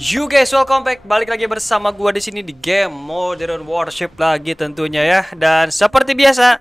You guys, welcome back. Balik lagi bersama gua di sini di game Modern Warship lagi tentunya ya. Dan seperti biasa,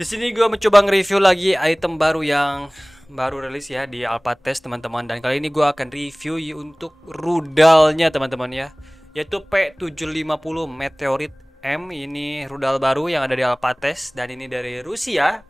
di sini gua mencoba nge-review lagi item baru yang baru rilis ya di alpha test teman-teman. Dan kali ini gua akan review untuk rudalnya teman-teman ya, yaitu P750 Meteorit M. Ini rudal baru yang ada di alpha test dan ini dari Rusia.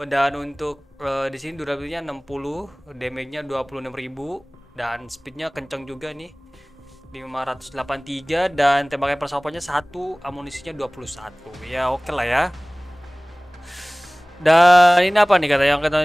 Dan untuk uh, di sini durability-nya 60, damage-nya 26.000 dan speednya kenceng juga nih. 583 dan tembakan persawapannya satu amunisinya 21 ya oke okay lah ya. Dan ini apa nih kata yang kata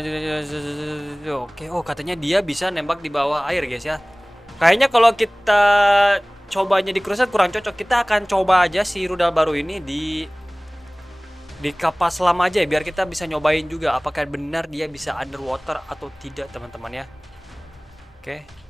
oke oh katanya dia bisa nembak di bawah air guys ya. Kayaknya kalau kita cobanya di cruiser kurang cocok. Kita akan coba aja si rudal baru ini di di kapal selam aja ya, biar kita bisa nyobain juga apakah benar dia bisa underwater atau tidak teman-teman ya. Oke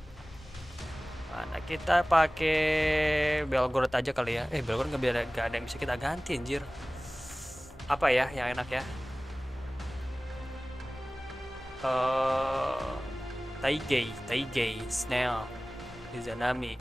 Mana kita pakai Belgorod aja kali ya. Eh Belgorod nggak ada nggak ada yang bisa kita ganti anjir. Apa ya yang enak ya? Uh, Taigei, Taigei, Snail, Izanami.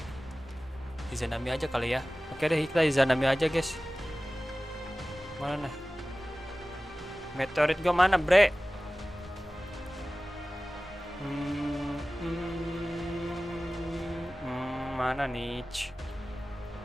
Izanami aja kali ya. Oke deh kita Izanami aja guys. Mana nih? Meteorit gua mana bre? Mana nih?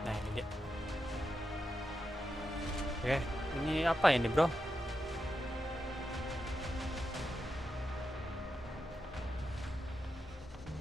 Nah ini dia. Oke, ini apa ini bro?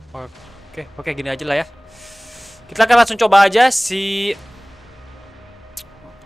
Oke, oke gini aja lah ya. Kita akan langsung coba aja si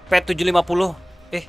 P750 eh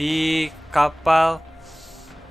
di kapal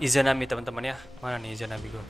Izanami teman-teman ya. Mana nih Izanami gue?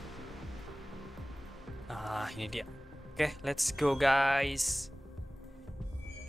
Nah, ini dia. Oke, let's go guys.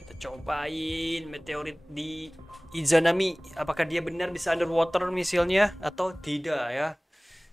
Kita cobain meteorit di Izanami. Apakah dia benar bisa underwater misilnya atau tidak ya?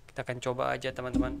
Kita akan coba aja teman-teman.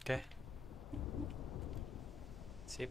Oke. Sip.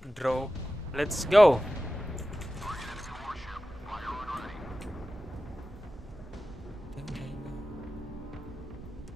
Draw. Let's go.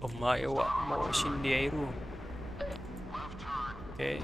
Omae wa mau shindeiru. Oke.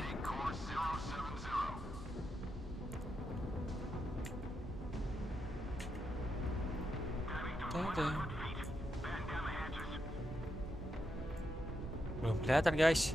Belum kelihatan guys.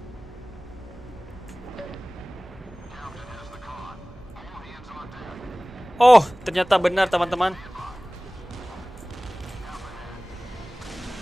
Oh, ternyata benar teman-teman.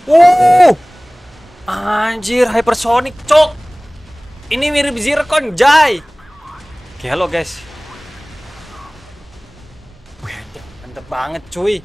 Wow! Anjir, hypersonic, cok. Ini mirip Zircon, Jai. Oke, halo guys. Mantep banget, cuy.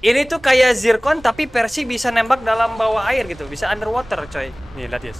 Ini tuh kayak Zircon tapi versi bisa nembak dalam bawah air gitu, bisa underwater, coy. Nih, lihat ya.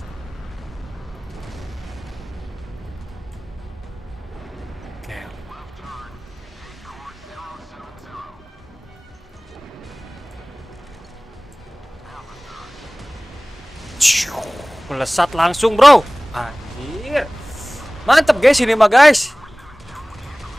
Melesat langsung, bro. Anjir. Mantep guys ini mah, guys.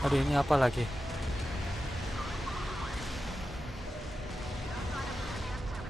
Aduh, ini apa lagi?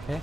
Oke.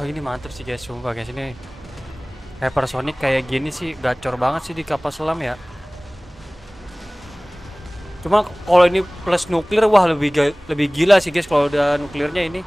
Oh, ini mantep sih guys, sumpah guys ini. Hypersonic kayak gini sih gacor banget sih di kapal selam ya. Cuma kalau ini plus nuklir wah lebih lebih gila sih guys kalau udah nuklirnya ini.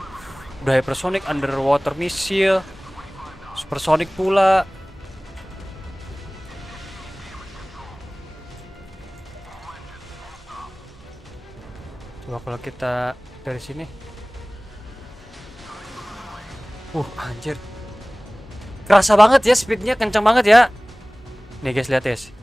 Udah hypersonic, underwater missile, supersonic pula. Coba kalau kita dari sini. Uh, anjir. Kerasa banget ya speednya kencang banget ya. Nih guys lihat guys.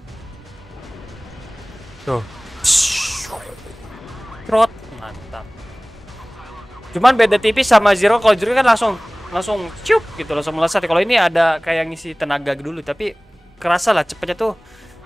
Cuman beda tipis sama Zero kalau Zero kan langsung langsung cup gitu langsung melesat. Kalau ini ada kayak ngisi tenaga dulu tapi kerasa lah cepetnya tuh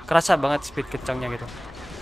kerasa banget speed kencangnya gitu.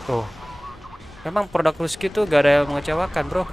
Tuh. Memang produk Ruski tuh gak ada yang mengecewakan, Bro.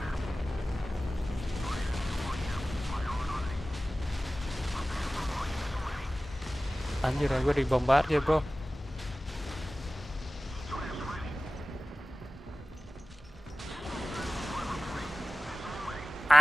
Anjir, gue dibombardir, Bro.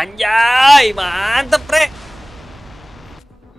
Anjay, mantep, Re.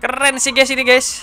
Keren sih guys ini, guys.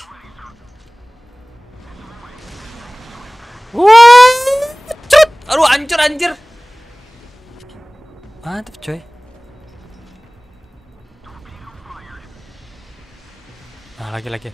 Wuh. Aduh, hancur anjir. Mantep, coy. Nah, lagi lagi.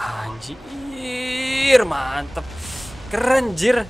Anjir, mantep. Keren, jir.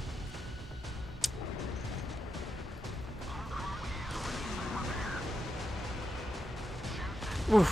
Uh.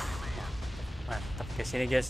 Mantap guys ini guys.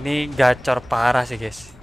Ini gacor parah sih guys.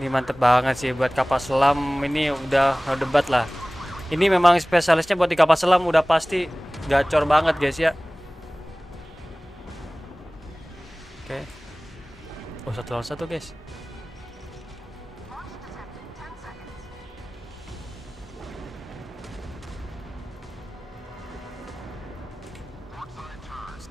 Ini mantep banget sih buat kapal selam ini udah no debat lah. Ini memang spesialisnya buat di kapal selam udah pasti gacor banget guys ya. Oke. Oh satu lawan satu guys.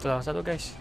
Lawan satu guys.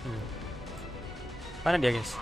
Hmm. Mana dia guys?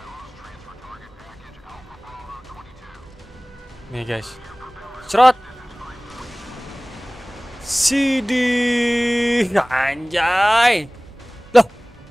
Nih guys. Cerot. Sidi. Anjay.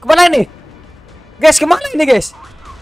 Ke mana ini? Guys, ke mana ini guys?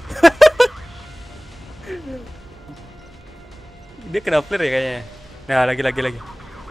Dia kena flare ya kayaknya. Nah, lagi lagi lagi.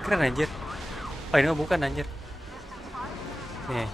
Keren anjir. Oh, ini bukan anjir. Nih.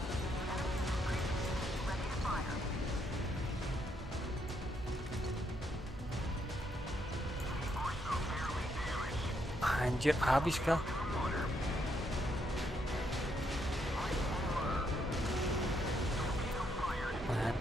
Anjir, habis kah?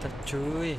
Mantap cuy.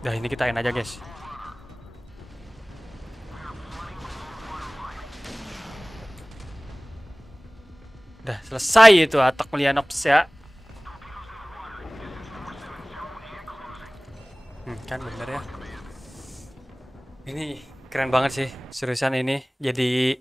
Dah ini kita aja guys. Dah selesai itu atak Melianops ya. Hmm, kan bener ya. Ini keren banget sih seriusan ini. Jadi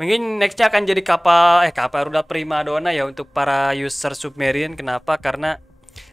mungkin nextnya akan jadi kapal eh kapal rudal prima dona ya untuk para user submarine. Kenapa? Karena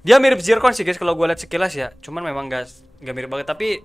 dia mirip Zircon sih guys kalau gue lihat sekilas ya. Cuman memang gak gak mirip banget tapi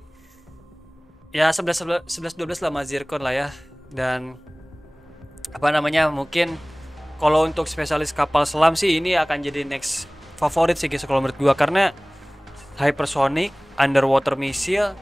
ya 11 11 12 lah sama Zircon lah ya. Dan apa namanya mungkin kalau untuk spesialis kapal selam sih ini akan jadi next favorit sih guys kalau menurut gua karena hypersonic, underwater missile,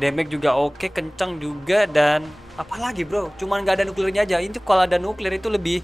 damage juga oke, kencang juga dan apalagi bro, cuman nggak ada nuklirnya aja. Ini kalau ada nuklir itu lebih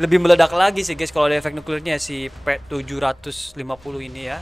lebih meledak lagi sih guys kalau ada efek nuklirnya si P750 ini ya.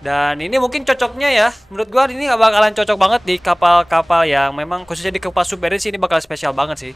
Dan ini mungkin cocoknya ya, menurut gua ini bakalan cocok banget di kapal-kapal yang memang khususnya di kapal submarine sih ini bakal spesial banget sih.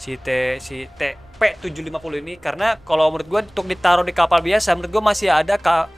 Si T si T P750 ini karena kalau menurut gua untuk ditaruh di kapal biasa menurut gua masih ada ka,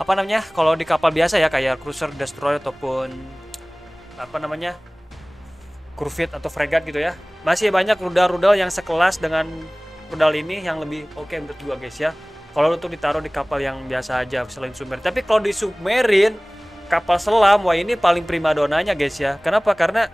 apa namanya? Kalau di kapal biasa ya kayak cruiser destroyer ataupun apa namanya? Corvette atau fregat gitu ya. Masih banyak rudal-rudal yang sekelas dengan rudal ini yang lebih oke okay menurut gua guys ya. Kalau untuk ditaruh di kapal yang biasa aja selain submarine. Tapi kalau di submarine kapal selam wah ini paling prima donanya guys ya. Kenapa? Karena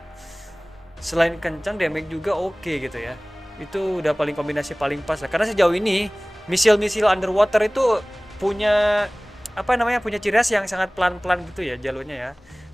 selain kencang damage juga oke okay gitu ya. Itu udah paling kombinasi paling pas lah. Karena sejauh ini misil-misil underwater itu punya apa namanya punya ciri khas yang sangat pelan-pelan gitu ya jalurnya ya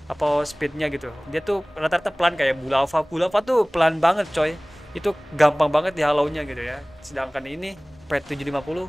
apa speednya gitu. Dia tuh rata-rata pelan kayak Bulava Bulava tuh pelan banget coy. Itu gampang banget dihalaunya gitu ya. Sedangkan ini P750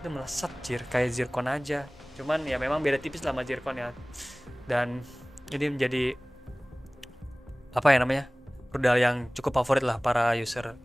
itu melesat jir. Kayak zircon aja. Cuman ya memang beda tipis lah sama zircon ya. Dan ini menjadi apa ya namanya rudal yang cukup favorit lah para user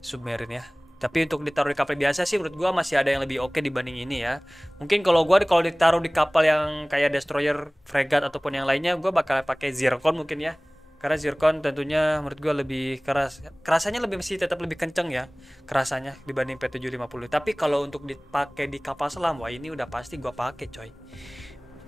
submarine ya tapi untuk ditaruh di kapal biasa sih menurut gua masih ada yang lebih oke dibanding ini ya. Mungkin kalau gua kalau ditaruh di kapal yang kayak destroyer fregat ataupun yang lainnya gua bakal pakai zircon mungkin ya. Karena zircon tentunya menurut gua lebih keras kerasanya lebih masih tetap lebih kenceng ya kerasanya dibanding P750 tapi kalau untuk dipakai di kapal selam wah ini udah pasti gua pakai coy.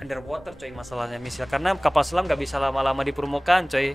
Underwater coy masalahnya misil. Karena kapal selam nggak bisa lama-lama di permukaan coy.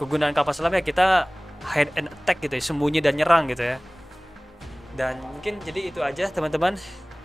Kegunaan kapal selam ya kita hide and attack gitu ya sembunyi dan nyerang gitu ya dan mungkin jadi itu aja teman-teman.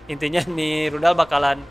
Intinya nih rudal bakalan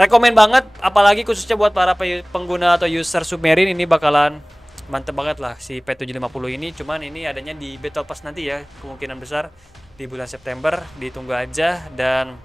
rekomen banget apalagi khususnya buat para pe- pengguna atau user Submarine ini bakalan mantep banget lah si P750 ini. Cuman ini adanya di Battle Pass nanti ya kemungkinan besar di bulan September ditunggu aja. Dan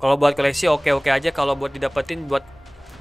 kalau buat koleksi oke oke aja. Kalau buat didapetin buat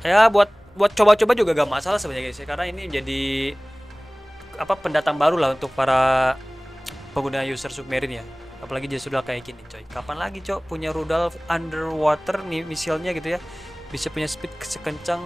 ya buat buat coba-coba juga gak masalah sebenarnya guys ya. Karena ini jadi apa pendatang baru lah untuk para pengguna user submarine ya. Apalagi dia sudah kayak gini coy. Kapan lagi coy punya rudal underwater nih misilnya gitu ya. Bisa punya speed sekencang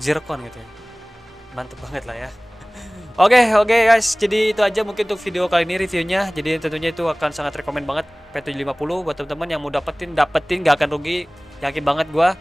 zircon gitu ya. Mantep banget lah ya. Oke oke guys, jadi itu aja mungkin untuk video kali ini reviewnya. Jadi tentunya itu akan sangat rekomend banget P750 buat teman-teman yang mau dapetin dapetin gak akan rugi, yakin banget gua.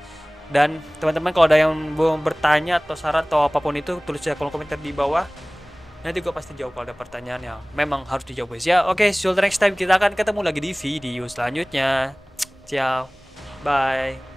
Dan teman-teman kalau ada yang mau bertanya atau saran atau apa pun itu tulis di kolom komentar di bawah. Nanti gua pasti jawab kalau ada pertanyaan yang memang harus dijawab guys ya. Oke, see you next time kita akan ketemu lagi di video selanjutnya. Ciao. Bye.